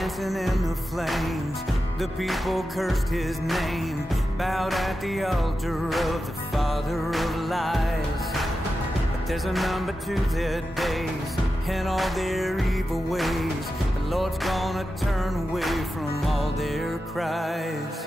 dancing in the flames. The people cursed his name, bowed at the altar of the father of lies. But there's a number to their days and all their evil ways. The Lord's gonna turn away from all their cries.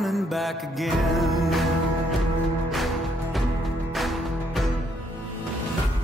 Coming back again.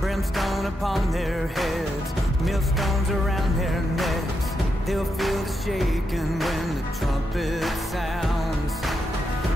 brimstone upon their heads, millstones around their necks. They'll feel the shaking when the trumpet sounds.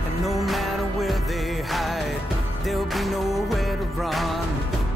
And no matter where they hide, there'll be nowhere to run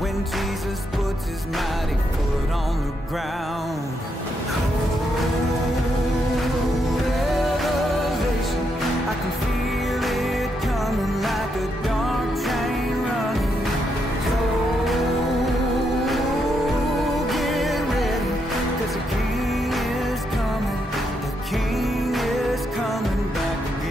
when Jesus puts his mighty foot on the ground.